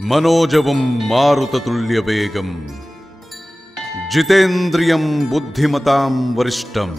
मनोजवं मारुततुल्यवेगम् जितेन्द्रियं बुद्धिमतां वरिष्ठं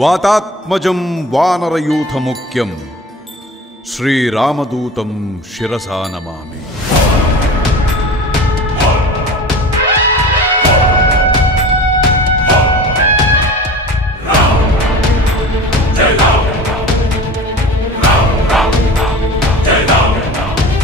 वातात्मजं वानरयूथमुख्यं श्रीरामदूतं शिरसा नमामि